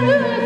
you.